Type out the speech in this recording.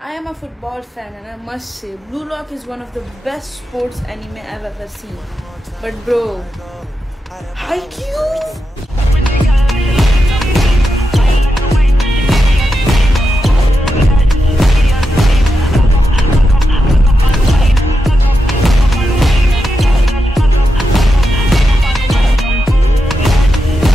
I am a football fan and I must say Blue Lock is one of the best sports anime I've ever seen. But bro, Haikyuu?